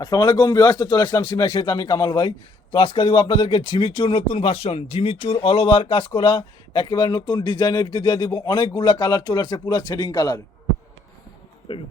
আসসালামু আলাইকুম বিহাস তো চলে আসলাম সিমাই সাথে আমি কামাল ভাই। তো আজকে দিব আপনাদেরকে ঝিমিচুর নতুন ভার্সন ঝিমিচুর অল ওভার কাজ করা, একেবারে নতুন ডিজাইনের ভিতরে দিয়ে দিব অনেকগুলা কালার চলে আসছে, পুরো শেডিং কালার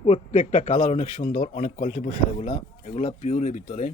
প্রত্যেকটা কালার অনেক সুন্দর, অনেক কোয়ালিটিফুল শাড়িগুলা এগুলা। পিওরের ভিতরে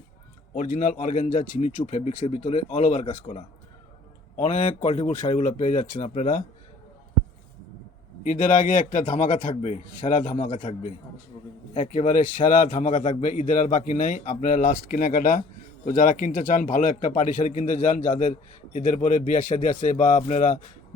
অরিজিনাল অর্গেঞ্জা ঝিমিচু ফেব্রিক্সের ভিতরে অল ওভার কাজ করা। অনেক কোয়ালিটিফুল শাড়িগুলো পেয়ে যাচ্ছেন আপনারা। ঈদের আগে একটা ধামাকা থাকবে, সেরা ধামাকা থাকবে। একেবারে সেরা ধামাকা থাকবে, ঈদের আর বাকি নাই, আপনারা লাস্ট কেনাকাটা। তো যারা কিনতে চান, ভালো একটা পাটি শাড়ি কিনতে চান যাদের ঈদের পরে বিয়ের শাড়ি আছে বা আপনারা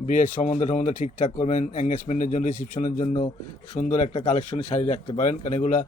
বিয়ের সম্বন্ধে সম্বন্ধে ঠিকঠাক করবেন এঙ্গেজমেন্টের জন্য রিসিপশনের জন্য সুন্দর একটা কালেকশনের শাড়ি রাখতে পারেন, কারণ এগুলা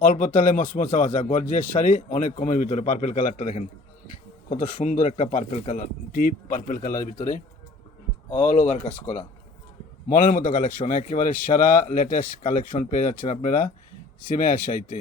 অল্প তেলে মসমসা ভাজা গর্জিয়াস শাড়ি, অনেক কমের ভিতরে পার্পেল কালারটা দেখেন। কত সুন্দর একটা purple colour deep purple colour ভিতরে অল ওভার কাজ করা। মনের মতো কালেকশন একেবারে সেরা লেটেস্ট কালেকশন পেয়ে যাচ্ছেন আপনারা সিমে আশাইতে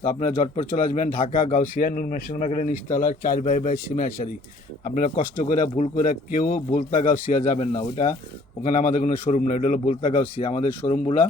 তো আপনারা জটপট চলে আসবেন ঢাকা, গাউসিয়া নুন মেশিন মার্কেটের নিচতলায় চার বাই বাই সিমে আশারি আপনারা কষ্ট করে, ভুল করে কেউ ভুলতা গাউসিয়া যাবেন না। ওটা ওখানে আমাদের কোনো শোরুম নেই ওটা হলো ভুলতা গাউসিয়া। আমাদের শোরুমগুলো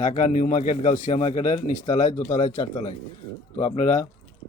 ঢাকা, নিউ মার্কেট, গাউসিয়া মার্কেটের নিচতলায়, দোতলায়, চারতলায়। তো আপনারা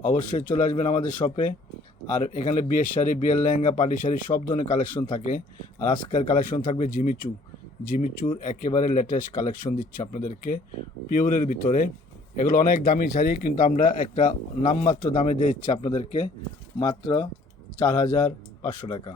অবশ্যই চলে আসবেন আমাদের শপে আর এখানে বিয়ের শাড়ি, বিয়ের লেহেঙ্গা পাটি শাড়ি সব ধরনের কালেকশন থাকে। আর আজকের কালেকশন থাকবে জিমিচু। জিমিচুর একেবারে লেটেস্ট কালেকশন দিচ্ছে আপনাদেরকে, পিওরের ভিতরে। এগুলো অনেক দামি শাড়ি, কিন্তু আমরা একটা নামমাত্র দামে দিয়ে দিচ্ছি আপনাদেরকে, মাত্র চার হাজার পাঁচশো টাকা।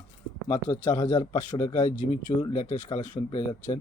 মাত্র চার হাজার পাঁচশো টাকায় জিমিচুর লেটেস্ট কালেকশন পেয়ে যাচ্ছেন।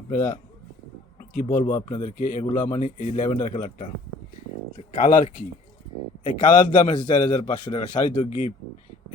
আপনারা কি বলব আপনাদেরকে, এগুলো মানে এই ল্যাভেন্ডার কালারটা। কালার কি? এই কালার দাম আছে চার হাজার পাঁচশো টাকা, শাড়ি তো গিফট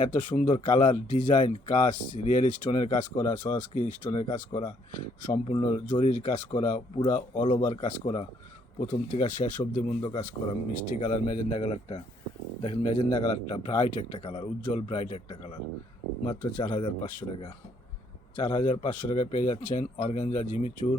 এত সুন্দর কালার, ডিজাইন, কাজ রিয়েল স্টোনের কাজ করা সরাসকি স্টোনের কাজ করা, সম্পূর্ণ জরির কাজ করা, পুরা অল ওভার কাজ করা, প্রথম থেকে শেষ অব্দি মন্দ কাজ করা, মিষ্টি কালার, ম্যাজেন্ডা কালারটা। দেখেন ম্যাজেন্ডা কালারটা ব্রাইট একটা কালার, উজ্জ্বল ব্রাইট একটা কালার। মাত্র চার হাজার পাঁচশো টাকা। চার হাজার পাঁচশো টাকায় পেয়ে যাচ্ছেন অর্গানজা জিমিচুর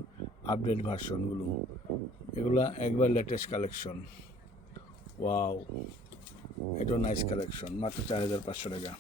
আপডেট ভার্সনগুলো এগুলো একবার লেটেস্ট কালেকশন ওয়াও এটাও নাইস কালেকশন মাত্র চার হাজার পাঁচশো টাকা।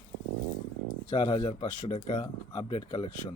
চার হাজার পাঁচশো টাকা আপডেট কালেকশন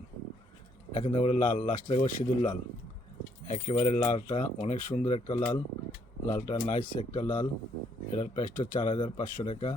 এখন তারপরে লাল লাস্ট থেকে সিঁদুর লাল। একেবারে লালটা, অনেক সুন্দর একটা লাল। লালটা নাইস একটা লাল। এটার প্রাইসটা চার হাজার পাঁচশো টাকা।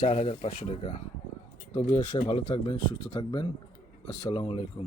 চার হাজার পাঁচশো টাকা। তো অবশ্যই ভালো থাকবেন, সুস্থ থাকবেন। আসসালামু আলাইকুম।